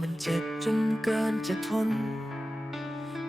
มันเจ็บจนเกินจะทน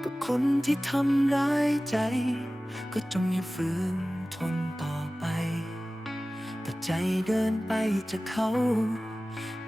กับคนที่ทำร้ายใจ ก็จงอย่าฝืนทนต่อไป แต่ใจเดินไปจากเขา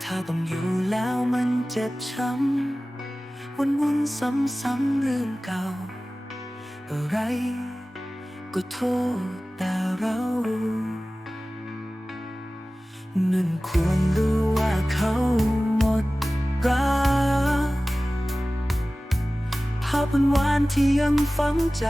ถ้าต้องอยู่แล้วมันเจ็บช้ำวนวนๆซ้ำๆเรื่องเก่า อะไรก็โทษแต่เรานั่นควรรู้าพวันวานที่ยังฝังใจ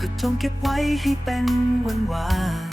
ก็จงเก็บไว้ให้เป็นวันวาน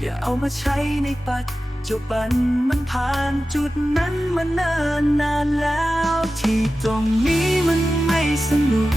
อย่าเอามาใช้ในปัจจุบันมันผ่านจุดนั้นมาเนิ่นนานแล้ว ที่ตรงนี้มันไม่สนุก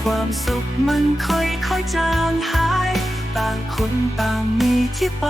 ความสุขมันค่อยๆจางหาย ต่างคนต่างมีที่ไป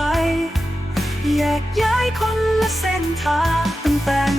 แยกย้ายคนละเส้นทางตั้งแต่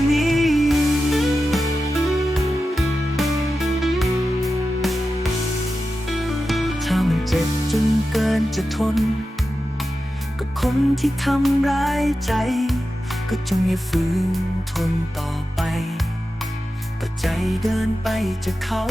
เจ็บจนเกินจะทนกับคนที่ทำร้ายใจ ก็จงอย่าฝืนทนต่อไปแต่ใจเดินไปจากเขา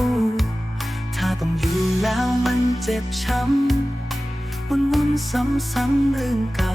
ถ้าต้องอยู่แล้วมันเจ็บช้ำวนวนๆซ้ำๆเรื่องเก่า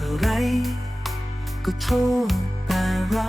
อะไรก็โทษแต่เรา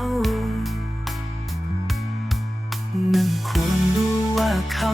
หนั่นควรรู้ว่าเขา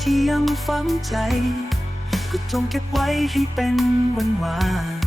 ที่ยังฝังใจ ก็จงเก็บไว้ให้เป็นวันวาน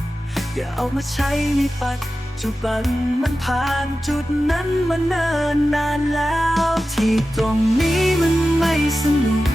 อย่าเอามาใช้ในปัจจุบันมันผ่านจุดนั้นมาเนิ่นนานแล้ว ที่ตรงนี้มันไม่สนุก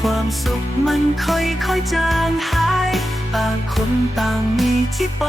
ความสุขมันค่อยๆจางหายต่างคนต่างมีที่ไป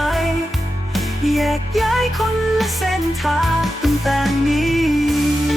แยกย้ายคนละเส้นทางตั้งแต่นี้